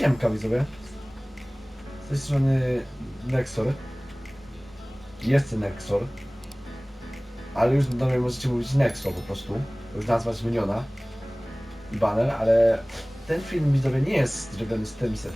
Siemka widzowie. Z tej strony Nexor. Jest Nexor. Ale już do mnie możecie mówić Nexo po prostu. Już nazwa zmieniona. I banner, ale ten film widzowie nie jest zrobiony z tym, że-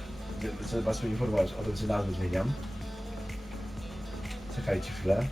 żeby was poinformować o tym, że nazwę zmieniam. Czekajcie chwilę.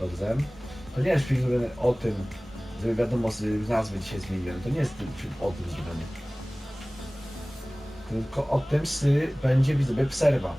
Dobrze. To nie jest film zrobiony o tym, żeby wiadomo, że nazwę dzisiaj zmieniłem. To nie jest film o tym zrobiony. Tylko o tym, że będzie widzowie przerwa.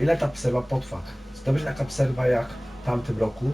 Ile ta przerwa potrwa? Czy to będzie taka przerwa jak w tamtym roku?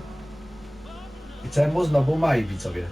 I czemu znowu maj, widzowie?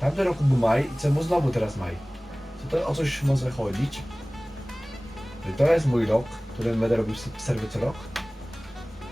Tamtym roku był maj i czemu znowu teraz maj? Czy to o coś może chodzić? Czy to jest mój rok, w którym będę robił przerwy co rok?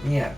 Nie.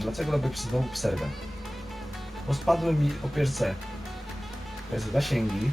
Dlaczego robię znowu przerwę? Bo spadły mi po pierwsze to jest zasięgi.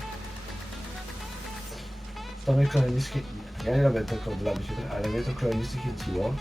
Mnie kronicznie... Ja nie robię tylko dla mnie, ale mnie to kronicznie chęciło.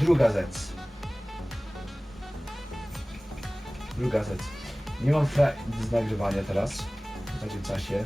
Druga rzecz. Druga rzecz. Nie mam fra... z nagrywania teraz, w takim czasie.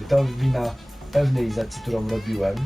I to wina pewnej rzeczy, którą robiłem.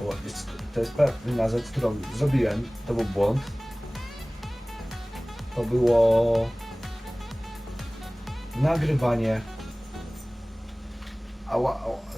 Bo jest, to jest pewna rzecz, którą zrobiłem. To był błąd. To było nagrywanie.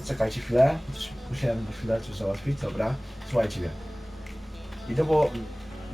Czekajcie chwilę. Musiałem chwilę coś załatwić, dobra. Słuchajcie mnie. I to było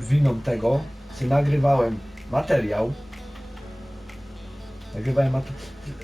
winą tego, że nagrywałem materiał. Nagrywałem mat-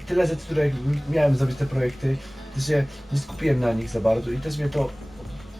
tyle rzeczy, które miałem zrobić te projekty, to się nie skupiłem na nich za bardzo i też mnie to,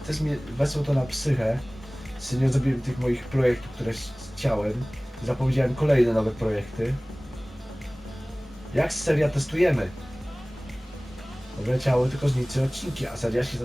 też mnie wesło to na psychę, że nie zrobiłem tych moich projektów, które chciałem. Zapowiedziałem kolejne nowe projekty. Jak seria testujemy? Leciały tylko z nic odcinki, a seria się,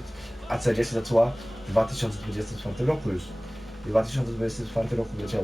a seria się zaczęła w 2024 roku już. W 2024 roku leciał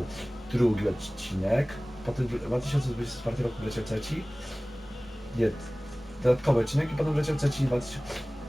drugi odcinek, potem w 2024 roku leciał trzeci, nie, dodatkowy odcinek i potem leciał trzeci 2000.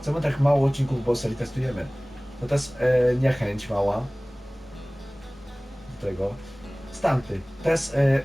Czemu tak mało odcinków, bo serii testujemy? To też e, niechęć mała do tego. Też e,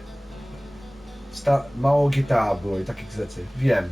sta, mało GTA było i takich rzeczy. Wiem.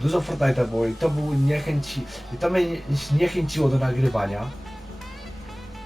Dużo Fortnite'a było i to był niechęci. I to mnie nie, niechęciło do nagrywania.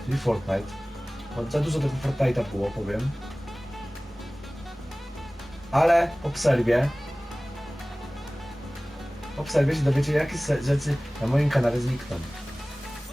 Czyli Fortnite. Bo za dużo tego Fortnite'a było, powiem. Ale po przerwie się dowiecie, jakie rzeczy na moim kanale znikną.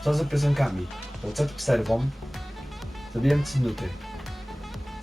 Co z piosenkami? Bo przed przerwą zrobiłem trzy nuty.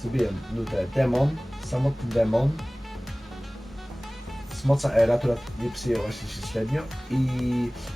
Zrobiłem nutę Demon, Samotny Demon, Smoca Era, która nie przyjęła się średnio i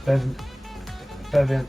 pewien, pewien,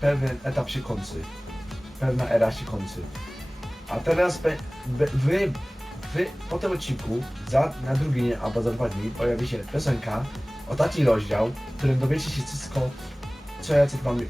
pewien etap się kończy. Pewna era się kończy. A teraz be, be, wy, wy po tym odcinku za, na drugi dzień albo za dwa dni pojawi się piosenka, ostatni rozdział, w którym dowiecie się wszystko, co ja co mam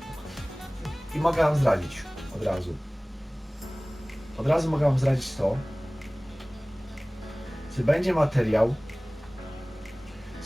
i mogę wam zdradzić od razu. Od razu mogę wam zdradzić to, czy będzie materiał,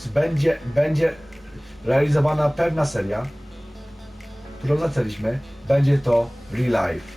będzie, będzie realizowana pewna seria, którą zaczęliśmy, będzie to Real Life.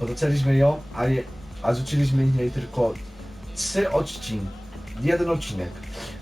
Bo zaczęliśmy ją, a, je, a rzuciliśmy z niej tylko trzy odcinki, jeden odcinek.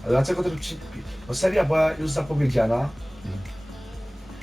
A dlaczego ten odcinek? Bo seria była już zapowiedziana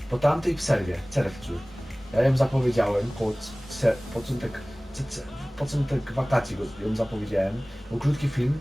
po tamtej przerwie, czerwcu. Ja ją zapowiedziałem, koło początek, początek wakacji ją zapowiedziałem. Był krótki film,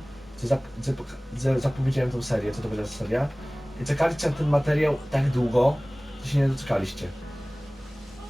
gdzie zapowiedziałem tą serię, co to będzie za seria. I czekaliście na ten materiał tak długo, że się nie doczekaliście.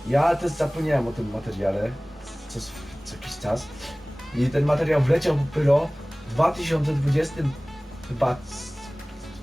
Ja też zapomniałem o tym materiale co, co jakiś czas. I ten materiał wleciał dopiero w 2020 chyba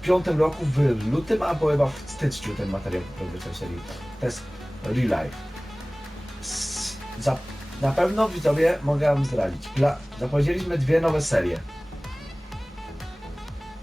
piątym roku w lutym, albo chyba w styczniu ten materiał wleciał w serii. To jest real life. S- Za, na pewno widzowie mogę wam zdradzić. Dla, zapowiedzieliśmy dwie nowe serie.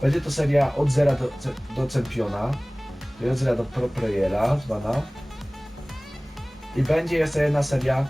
Będzie to seria od zera do, do czempiona, czyli od zera do pro playera zwana. I będzie jeszcze jedna seria,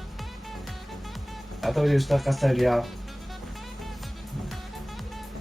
a to będzie już taka seria,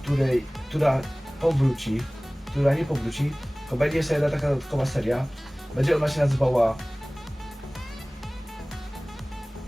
której, która powróci, która nie powróci, tylko będzie jeszcze jedna taka dodatkowa seria. Będzie ona się nazywała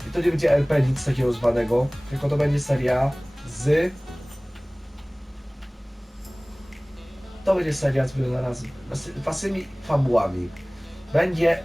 i to nie będzie RP nic takiego zwanego, tylko to będzie seria z... To będzie seria związana z wasymi fabułami. Będzie...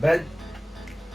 Be,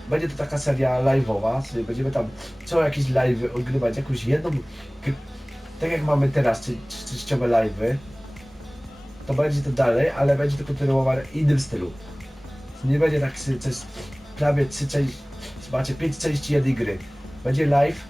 będzie to taka seria live'owa, czyli będziemy tam co jakieś live'y odgrywać, jakąś jedną... Tak jak mamy teraz, czy, czy, częściowe live'y, to będzie to dalej, ale będzie to kontynuowane w innym stylu. Nie będzie tak, sy- co jest prawie trzy części, zobaczcie, pięć części jednej gry. Będzie live,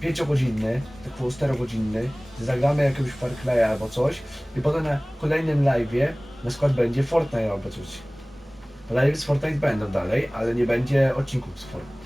pięciogodzinny, tak około 4 godzinny, zagramy jakiegoś Far Cry'a albo coś i potem na kolejnym live'ie na przykład będzie Fortnite albo coś. Live z Fortnite będą dalej, ale nie będzie odcinków z Fortnite.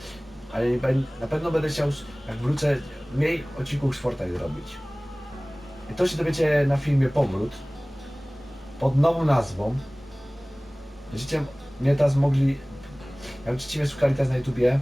Ale nie na pewno będę chciał, jak wrócę, mniej odcinków z Fortnite robić. I to się dowiecie na filmie Powrót pod nową nazwą. Będziecie mnie teraz mogli, jak będziecie mnie słuchali teraz na YouTubie,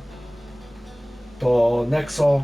to Nexo,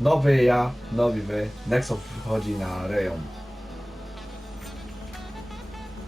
nowy ja, nowy wy, Nexo wchodzi na rejon.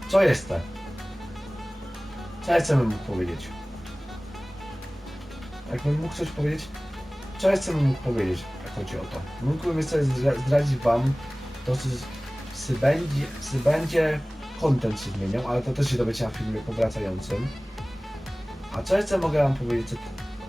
Co jest te? Co ja chcę mógł powiedzieć? Jakbym mógł coś powiedzieć? Co ja chcę mógł powiedzieć, jak chodzi o to? Mógłbym jeszcze zdra- zdradzić wam to, co będzie, będzie content się zmieniał, ale to też się dowiecie na filmie powracającym. A co jeszcze mogę wam powiedzieć?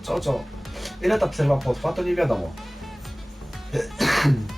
Co, co? Ile ta przerwa potrwa, to nie wiadomo.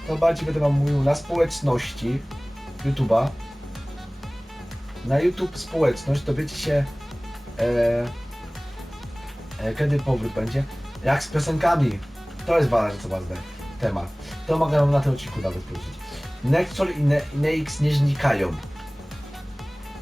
To bardziej będę wam mówił na społeczności YouTube'a. Na YouTube społeczność dowiecie się e, e, kiedy powrót będzie. Jak z piosenkami. To jest bardzo ważny temat. To mogę wam na tym odcinku nawet powiedzieć. Nexor i, ne, i Neix nie znikają.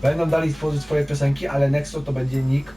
Będą dalej tworzyć swoje piosenki, ale Nexor to będzie nick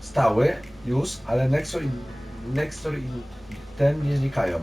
stały już, ale Nexor i, i ten nie znikają.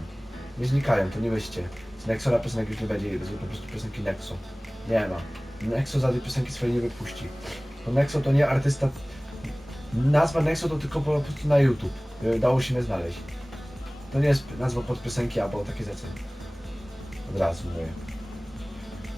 Nie znikają, to nie weźcie. Z Nexora piosenek już nie będzie, będzie po prostu piosenki Nexo. Nie ma. Nexo za tej piosenki swojej nie wypuści. Bo Nexo to nie artysta. Nazwa Nexo to tylko po prostu na YouTube. Y, Dało się mnie znaleźć. To nie jest nazwa pod piosenki albo takie rzeczy. Od razu mówię.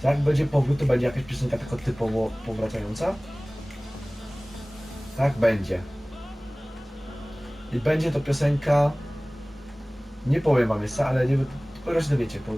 Jak będzie powrót, to będzie jakaś piosenka tylko typowo powracająca? Tak będzie. I będzie to piosenka. Nie powiem wam jeszcze, ale nie się dowiecie, bo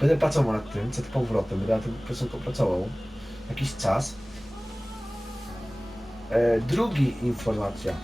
będę pracował nad tym, przed powrotem, będę nad tym piosenką pracował jakiś czas. E, drugi informacja.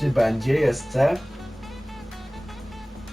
Czy będzie jeszcze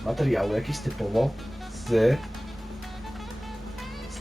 materiały jakieś typowo z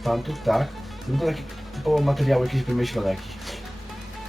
tamtych, tak? Tylko takie typowo materiały jakieś wymyślone jakieś.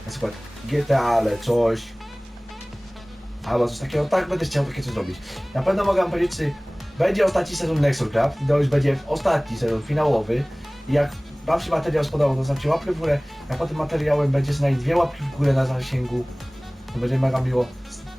Na przykład GTA, ale coś. Albo coś takiego, tak będę chciał takie coś zrobić. Na pewno mogę wam powiedzieć, czy będzie ostatni sezon Nexorcraft i to już będzie ostatni sezon finałowy. Jak wam się materiał spodobał, to zostawcie łapkę w górę, a po tym materiałem będzie co dwie łapki w górę na zasięgu. To będzie mega miło.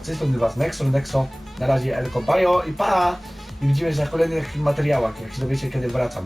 Z tej strony was Nexor, Nexo, na razie Elko, bajo i pa! I widzimy się na kolejnych materiałach, jak się dowiecie kiedy wracam.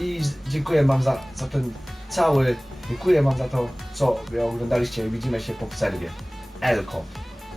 I dziękuję wam za, za ten cały, dziękuję wam za to, co oglądaliście widzimy się po przerwie. Elko.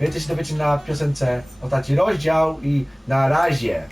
Więcej się dowiecie na piosence Ostatni Rozdział i na razie.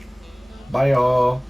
Bajo!